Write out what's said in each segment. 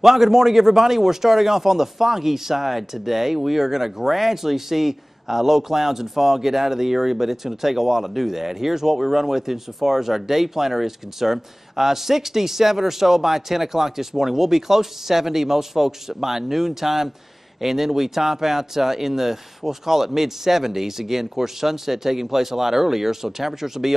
Well, good morning, everybody. We're starting off on the foggy side today. We are going to gradually see uh, low clouds and fog get out of the area, but it's going to take a while to do that. Here's what we run with insofar as our day planner is concerned. Uh, 67 or so by 10 o'clock this morning. We'll be close to 70, most folks by noontime. And then we top out uh, in the, we'll call it mid 70s. Again, of course, sunset taking place a lot earlier, so temperatures will be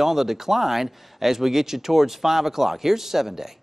on the decline as we get you towards 5 o'clock. Here's seven day.